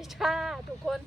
ดีค่ทุกคน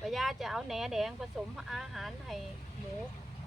ปายาจะเอาแหนแดงผสมอาหารให้หมู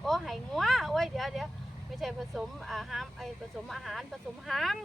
โอ้ให้งัวโอ้ยเดี๋ยวเดี๋ยวไม่ใช่ผสมอาหารไอผสมอาหารผสมหาม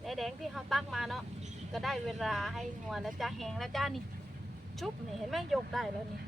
แหนแดงที่เขาตักมาเนาะก็ได้เวลาให้งัวแล้วจ้าแห้งแล้วจ้านี่ ชุบนี่เห็นไหมยกได้แล้วนี่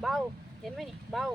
เบาเห็นไหมนี่เบา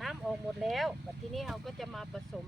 น้ำออกหมดแล้วบัดทีนี้เราก็จะมาผสม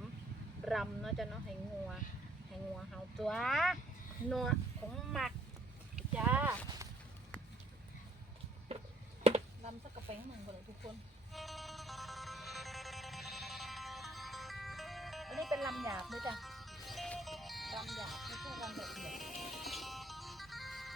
รำเนาะจ้ะเนาะให้งัวให้งัวเฮาตัวหนัวของหมักจ้า ลำสักกระเป้งหนึ่งก่อนเลยทุกคน อันนี้เป็นลำหยาบด้วยจ้ะลำหยาบไม่ใช่ลำละเอียด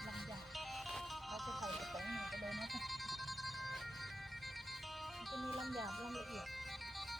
ลำหยาบเราจะใส่กระเป้งหนึ่งไปเลยนะจ๊ะจะมีลำหยาบลำละเอียด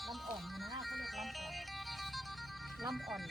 ลำอ่อนนะเขาเรียกลำอ่อนลำอ่อน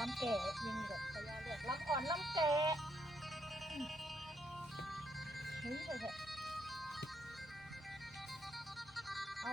ลำแก่ยังแบบพยาเรียกลำอ่อนลำแก่เฮ้ยเถอะ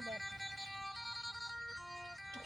แบบ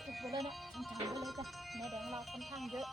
จุกๆไปเลยเนี่ยจังๆไปเลยจ้ะเนื้อแดงเราค่อนข้างเยอะ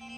นี่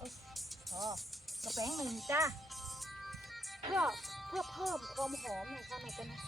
อ้ยพอกระแป้งหนึ่งจ้าเพื่อเพื่อเพิ่มความหอมของข้าวในกันนะ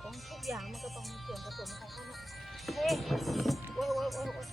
ของทุกอย่างมันก็ต้องมีส่วนผสมของเขาเนาะเฮ้ยโอ้ยโอ้ยโอ้ยโอ้ย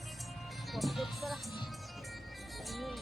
หมดยุดซะละนี่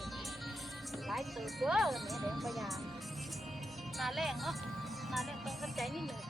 หลายเติบเด้อเนี่ยแดงประหยาง นาแรงเนาะนาแรงต้องทำใจนิดหนึ่ง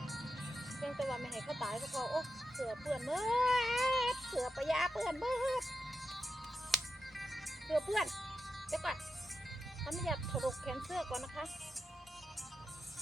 เพียงแต่ว่าไม่ให้เขาตายก็พอโอ้เสือเปื่อนเมื่อเสือปะยาเปื่อนเมื่อเสือเปื่อนเดี๋ยวก่อนทำอยากถลกแขนเสื้อก่อนนะคะ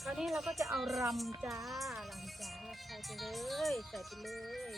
คราวนี้เราก็จะเอารำจ้ารำจ้าใส่ไปเลยใส่ไปเลย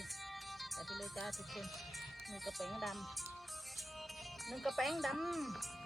ใส่ไปเลยจ้าทุกคนหนึ่งกระแป้งดำหนึ่งกระแป้งด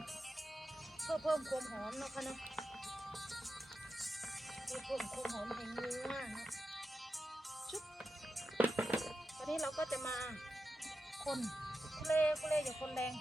ำเพื่อเพิ่มความหอมนะคะเนาะ เพื่อเพิ่มความหอมแห่งเนื้อเนาะชุบตอนนี้เราก็จะมาคนคุเลคุเลอย่าคนแรง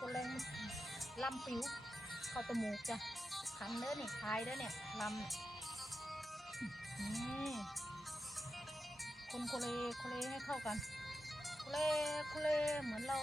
คนแรงลำปิวเข้าจมูกจ้ะคันเด้อนี่คายเด้อเนี่ยลำเนี่ยนี่คนโคเลโคเลให้เข้ากันโคเลโคเลเหมือนเรา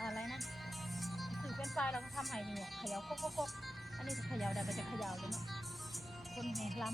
อะไรนะสื่อเป็นไฟเราก็ทำให้เนี่ยขยาโคกโคกโคกอันนี้จะขย่าได้ก็จะขย่าเลยเนาะ คนแห่ล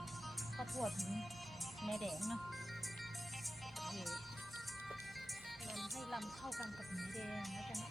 ำก็ทั่วถึงในแดงเนาะโอเคลำให้ลำเข้ากันกับหมูแดงแล้วกันะ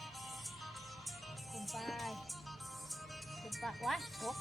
คุณป้ายคุณป้าว้ายหก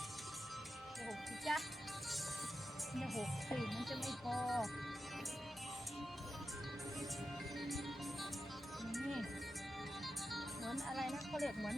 อย่าหกสิจ้ะอย่าหกสิมันจะไม่พอนี่เหมือนอะไรนะเขาเรียกเหมือน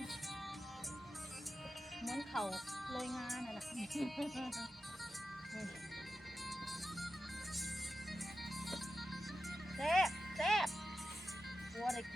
เหมือนเขาโรยงานน่ะแหละ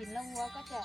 กินแล้ววัวก็จะ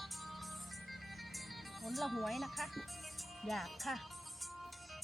ผลละหวยนะคะ อยากค่ะ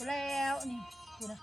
แล้วนี่ดูนะ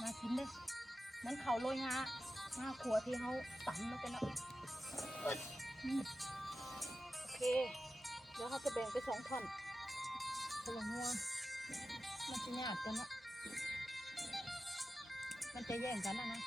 มากินเลยมันเขาโรยงาหน้าขัวที่เขาตำแล้วกันเนาะโอเค เดี๋ยวเขาจะแบ่งไปสองท่อนคนละหัวมันจะหยาดกันนะมันจะแย่งกันนะนะ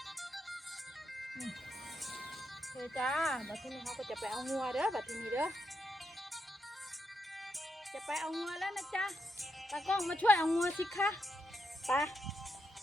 เคจ้าบัดทีนี้เขาก็จะไปเอางัวเด้อบัดทีนี้เด้อ จะไปเอางัวแล้วนะจ๊ะตากล้องมาช่วยเอางัวสิคะไป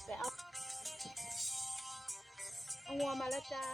ไปเอาเอางัวมาแล้วจ้า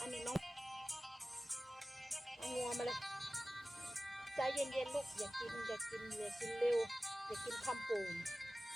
อันนี้น้องเอางัวมาเลยใจเย็นๆลูกอย่ากินอย่ากินอย่ากินเร็วอย่ากินคำปูม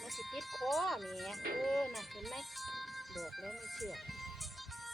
มันสิติดคอแหมเออน่ะเห็นไหมบอกแล้วไม่เชื่อ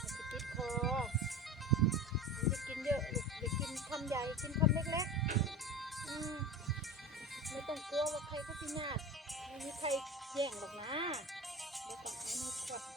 มันสิติดคอ คำใหญ่กินคำเล็กๆ อืมไม่ต้องกลัวว่าใครเขาพินาศไม่มีใครแย่งหรอกนะเดี๋ยวก่อนเอามือขวดอะ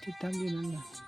เดี๋ยวก่อนเอ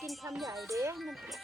กินคำใหญ่เด้มันจะ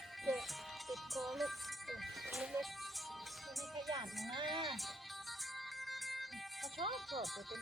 ติดคอลูกเออเล็กไม่ให้ขยันนะอบเลยเป็น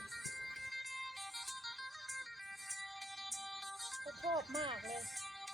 เขาชอบมากเลย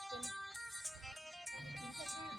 เป็นกินแค่ข้าง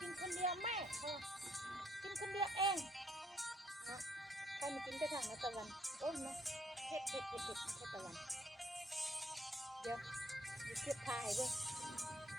กินคนเดียวแม่เขากินคนเดียวเองนะใครมากินกระถางนะตะวันโอ้ยนะเผ็ดเผ็ดเผ็ดเผ็ดตะวันเดี๋ยวมีเทียบทายด้วย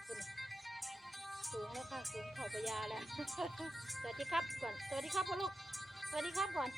คุณสูงแล้วค่ะสูงเข่าปยาแล้ว สวัสดีครับก่อน สวัสดีครับพ่อลูก สวัสดีครับก่อน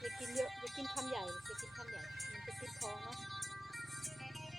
อย่ากินเยอะอย่ากินคำใหญ่อย่ากินคำใหญ่ มันจะติดคอเนาะ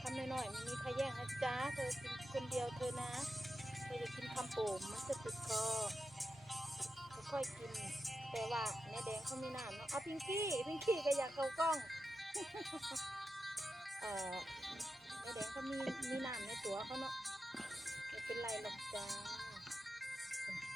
คำน้อยๆไม่มีใครแย่งนะจ๊ะเธอกินคนเดียวเธอนะ เธออย่ากินคำโป่งมันจะติดคอค่อยกิน แต่ว่าแม่แดงเขามีน้ำเนาะเอาพิงกี้พิงกี้ก็อยากเข้ากล้อง เอ่อ ดงเขามีมีน้ำในตัวเขาเนาะไม่เป็นไรหรอกจ้า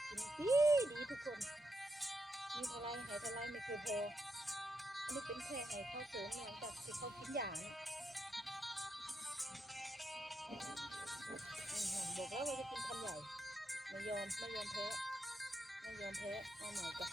กินดีดีทุกคนมีเท่าไรหายเท่าไรไม่เคยพออันนี้เป็นแค่ให้เขาวเสริมหลังจากที่เขากินยาเนี่ยอืมบอกแล้วว่าจะกินคำใหญ่ไม่ยอมไม่ยอมแพ้ไม่ยอมแพ้เอาใหม่จ้ะ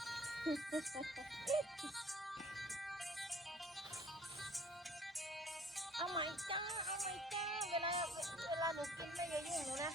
หนูกินไม่อย่ายุ่งหนูนะ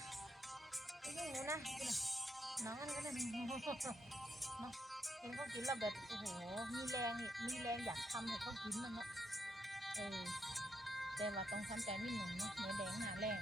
อย่ายุ่งหนูนะกินน่ะน้องนก็เลยเนาะเห็นเขากินแล้วแบบโอ้โหมีแรงนี่มีแรงอยากทำให้เขากินมันเนาะเออแต่ว่าต้องทำใจนิดหนึ่งเนาะเนื้อแดงหนาแรง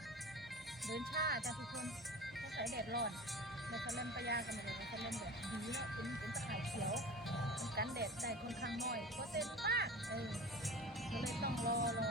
เดินช้าจ้าทุกคนต้องใส่แดดร้อนแดดสะเลมปะยากันเลยสะเลมแบบดีเนาะเป็นเป็นตะข่ายเขียวมันกันแดดได้ค่อนข้างน้อยเปอร์เซ็นต์มากเออก็เลยต้องรอรอ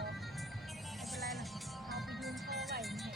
ไม่เป็นไรหรอกเอาไปยืนเขาไว้ให้เขาตาย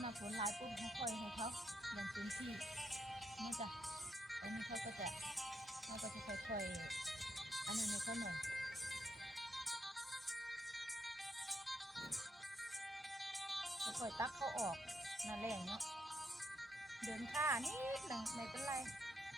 พอหนาฝนหลายปุ๊บเขาค่อยให้เขาอย่างเต็มที่นี่จ้ะอันนี้เขาก็จะเขาก็จะค่อยๆอันนั้นให้เขาหน่อยค่อยๆตักเขาออกหนาแรงเนาะเดินข้านิดหนึ่งไม่เป็นไร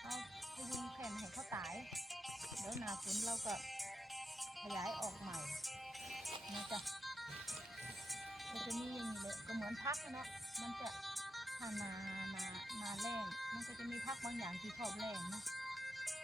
เอาพยุงแผ่นให้เขาตาย เดี๋ยวหนาฝนเราก็ขยายออกใหม่นะจ๊ะ จะมีอย่างนี้เลยก็เหมือนพักนะเนาะมันจะถ้านานานาแรงมันก็จะมีพักบางอย่างที่ชอบแรงนะ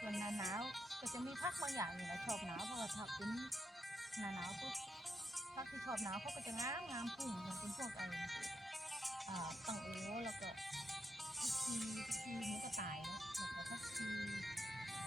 ส่วนหนาหนาวก็จะมีพักบางอย่างนี่แหละชอบหนาวเพราะว่าถ้าเป็นหนาหนาวปุ๊บพักที่ชอบหนาวเขาก็จะงามงามพุ่งอย่างเป็นพวกไอ้อ่าตังโอแล้วก็ทักทีทักทีมันก็ตายแล้วแล้วก็ทักที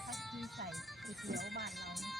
ทักทีใส่ก๋วยเตี๋ยวบ้านเราเนี่ย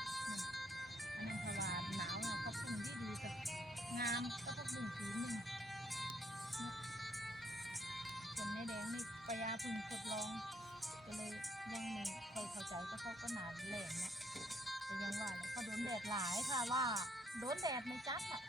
นนั้นเพราะว่าหนาวนะเขาปรุงดีดีๆกับงามก็ต้องปรุงสีหนึ่งเนี่ยส่วนในแดงนี่ปยาพึงทดลอง ก็เลยยังไม่ค่อยเข้าใจก็เขาก็หนาแรงนะแต่ยังว่าแล้วเขาโดนแดดหลายค่ะว่าโดนแดดไม่จัดอะ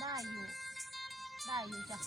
ได้อยู่ ได้อยู่จ้ะ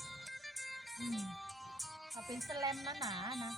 อืมถ้าเป็นสแลมนะหนานะ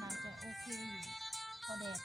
น่าจะโอเคอยู่พอแดด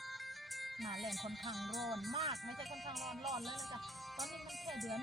หนาแรงค่อนข้างร้อนมากไม่ใช่ค่อนข้างร้อนร้อนเลยนะจ๊ะตอนนี้มันแค่เดือน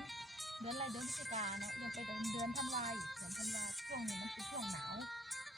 เดือนอะไรเดือนพฤศจิกาเนาะยังไปเดือนเดือนธันวาเดือนธันวาช่วงนี้มันเป็นช่วงหนาว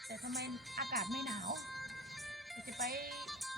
แต่ทำไมอากาศไม่หนาวจะไป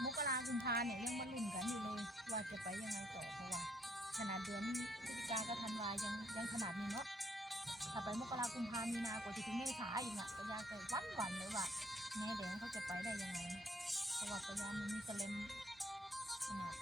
มกรากุมภาเนี่ยยังมาลุ้นกันอยู่เลยว่าจะไปยังไงต่อเพราะว่าขนาดเดือนพฤศจิกากับธันวายังยังขนาดนี้เนาะถ้าไปมกรากุมภามีนากว่าจะถึงเมษาอีกอะปยาใจวันวันเลยว่าแม่แดงเขาจะไปได้ยังไงเพราะว่าปยามันมีเสเลม นาด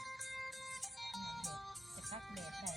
ขนาดแดดจะกักแดดใด้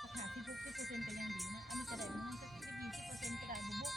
สักหาที่บุกที่เปอร์เซ็นต์ก็ยังดีนะ อันนี้จะได้มันสักที่ยี่สิบเปอร์เซ็นต์ก็ได้บุบุ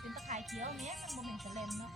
เป็นตะข่ายเขียวเนี้ยมันบ่เป็นสเลมเนาะ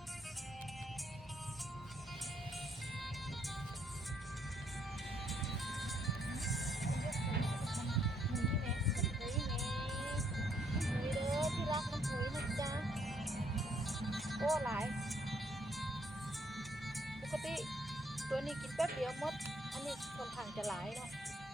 จะหลายเนาะ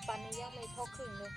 ปันนี้ยังไม่พอครึ่งเลย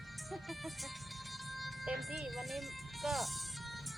เต็มที่วันนี้ก็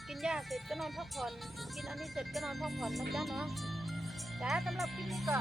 กินหญ้าเสร็จก็นอนพักผ่อน กินอันนี้เสร็จก็นอนพักผ่อนนะจ๊ะเนาะจ้าสำหรับคลิปนี้ก็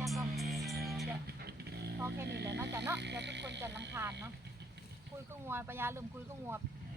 ยังก็จะพอแค่นี้เลยนะจ๊ะเนาะเดี๋ยวทุกคนจะรำคาญเนาะคุยก็งัวปะยาลืมคุยก็งัว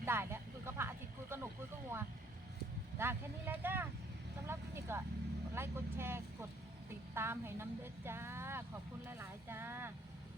ได้แล้วคุยกับพระอาทิตย์คุยกับหนูคุยก็งัวจ้าแค่นี้แหละจ้าสำหรับคลิปนี้ก็ไลค์กดแชร์กดติดตามให้น้ำเด้อจ้า ขอบคุณหลาย ๆ จ้า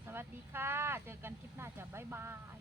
สวัสดีค่ะ เจอกันคลิปหน้าจ้ะบ๊ายบาย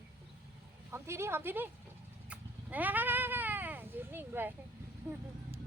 หอมทีนี่หอมทีนี่ยืนนิ่งด้วย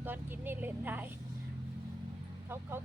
ตอนกินนี่เล่นได้เขาเขา